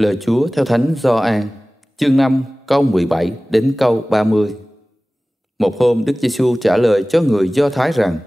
Lời Chúa theo Thánh Gioan, chương 5, câu 17 đến câu 30. Một hôm Đức Giêsu trả lời cho người Do Thái rằng: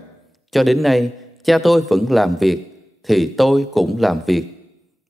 Cho đến nay, cha tôi vẫn làm việc thì tôi cũng làm việc.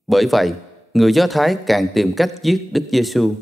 Bởi vậy, người Do Thái càng tìm cách giết Đức Giêsu.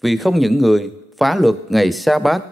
Vì không những người phá luật ngày sa bát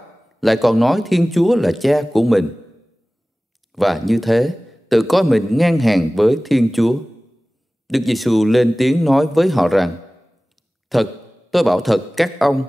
lại còn nói Thiên Chúa là cha của mình. Và như thế, tự coi mình ngang hàng với Thiên Chúa. Đức Giêsu lên tiếng nói với họ rằng: Thật, tôi bảo thật các ông,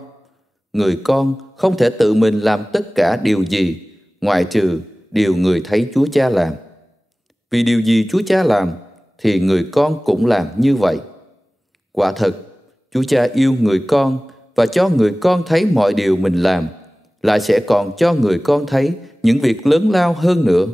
người con không thể tự mình làm tất cả điều gì ngoại trừ điều người thấy Chúa Cha làm. Vì điều gì Chúa Cha làm thì người con cũng làm như vậy. Quả thật, Chúa Cha yêu người con và cho người con thấy mọi điều mình làm, lại sẽ còn cho người con thấy những việc lớn lao hơn nữa,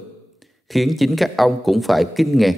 khiến chính các ông cũng phải kinh ngạc.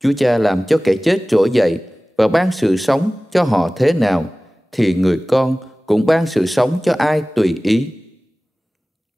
Chúa Cha làm cho kẻ chết trỗi dậy và ban sự sống cho họ thế nào, thì người con cũng ban sự sống cho ai tùy ý.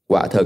Quả thật,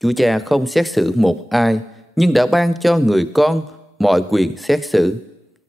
Chúa Cha không xét xử một ai, nhưng đã ban cho người con mọi quyền xét xử,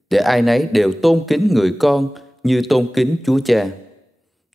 để ai nấy đều tôn kính người con như tôn kính Chúa Cha.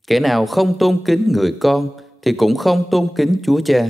Kẻ nào không tôn kính người con thì cũng không tôn kính Chúa Cha.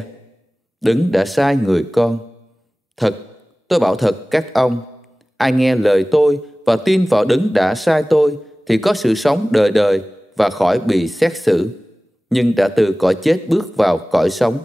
Đứng đã sai người con. Thật, tôi bảo thật các ông, ai nghe lời tôi và tin vào đấng đã sai tôi thì có sự sống đời đời và khỏi bị xét xử, nhưng đã từ cõi chết bước vào cõi sống.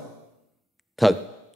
Thật,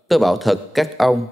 tôi bảo thật các ông,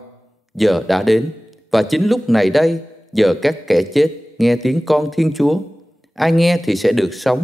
giờ đã đến, và chính lúc này đây, giờ các kẻ chết nghe tiếng con Thiên Chúa. Ai nghe thì sẽ được sống.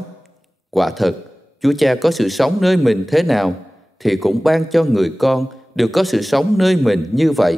Quả thật, Chúa Cha có sự sống nơi mình thế nào, thì cũng ban cho người con được có sự sống nơi mình như vậy.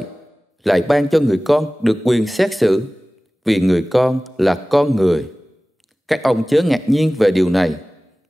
Lại ban cho người con được quyền xét xử, vì người con là con người. Các ông chớ ngạc nhiên về điều này,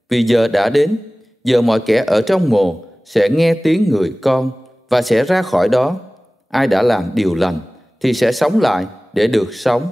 vì giờ đã đến, giờ mọi kẻ ở trong mồ sẽ nghe tiếng người con và sẽ ra khỏi đó. Ai đã làm điều lành thì sẽ sống lại để được sống.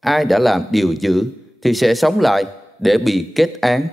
Ai đã làm điều dữ thì sẽ sống lại để bị kết án.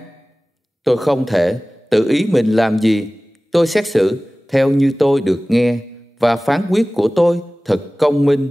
Tôi không thể tự ý mình làm gì. Tôi xét xử theo như tôi được nghe và phán quyết của tôi thật công minh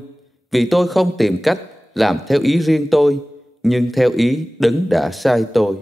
vì tôi không tìm cách làm theo ý riêng tôi, nhưng theo ý đấng đã sai tôi.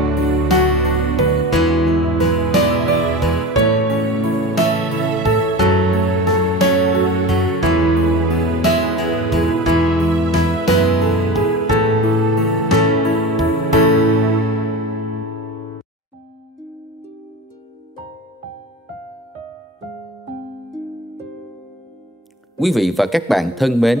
Quý vị và các bạn thân mến,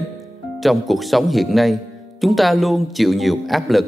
trong cuộc sống hiện nay, chúng ta luôn chịu nhiều áp lực.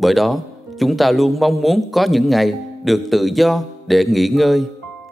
Bởi đó, chúng ta luôn mong muốn có những ngày được tự do để nghỉ ngơi.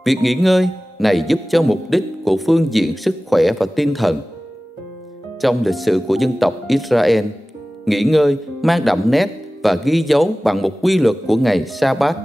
Việc nghỉ ngơi này giúp cho mục đích của phương diện sức khỏe và tinh thần. Trong lịch sử của dân tộc Israel, nghỉ ngơi mang đậm nét và ghi dấu bằng một quy luật của ngày Sa-bát,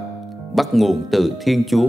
bắt nguồn từ Thiên Chúa.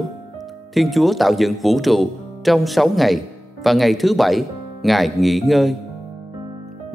Thiên Chúa tạo dựng vũ trụ trong 6 ngày và ngày thứ bảy Ngài nghỉ ngơi.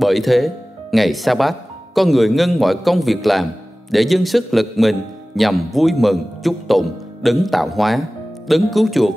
Bởi thế, ngày sa bát con người ngưng mọi công việc làm để dâng sức lực mình nhằm vui mừng chúc tụng đấng tạo hóa, đấng cứu chuộc.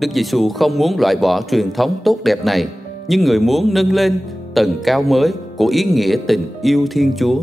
Đức Giêsu không muốn loại bỏ truyền thống tốt đẹp này, nhưng người muốn nâng lên tầng cao mới của ý nghĩa tình yêu Thiên Chúa.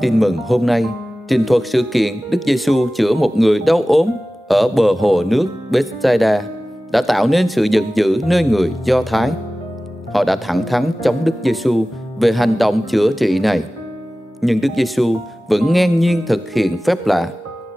Tin mừng hôm nay trình thuật sự kiện Đức Giêsu chữa một người đau ốm ở bờ hồ nước Bethsaida đã tạo nên sự giận dữ nơi người Do Thái. Họ đã thẳng thắn chống Đức Giêsu về hành động chữa trị này. Nhưng Đức Giêsu vẫn ngang nhiên thực hiện phép lạ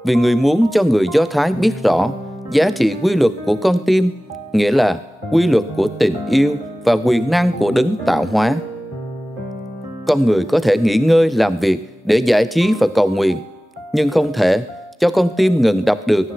vì người muốn cho người Do Thái biết rõ giá trị quy luật của con tim, nghĩa là quy luật của tình yêu và quyền năng của đấng tạo hóa. Con người có thể nghỉ ngơi làm việc để giải trí và cầu nguyện, nhưng không thể cho con tim ngừng đập được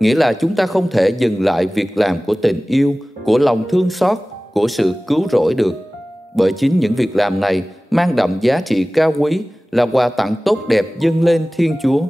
nghĩa là chúng ta không thể dừng lại việc làm của tình yêu, của lòng thương xót, của sự cứu rỗi được. Bởi chính những việc làm này mang đậm giá trị cao quý, là quà tặng tốt đẹp dâng lên thiên chúa.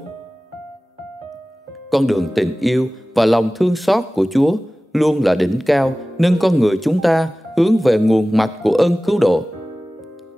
Con đường tình yêu và lòng thương xót của chúa luôn là đỉnh cao, nâng con người chúng ta hướng về nguồn mạch của ơn cứu độ.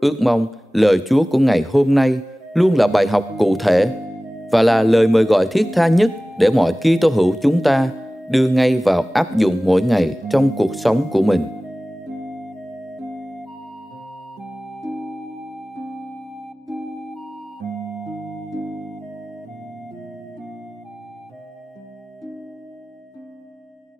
Ước mong lời chúa của ngày hôm nay luôn là bài học cụ thể và là lời mời gọi thiết tha nhất để mọi Kitô hữu chúng ta đưa ngay vào áp dụng mỗi ngày trong cuộc sống của mình.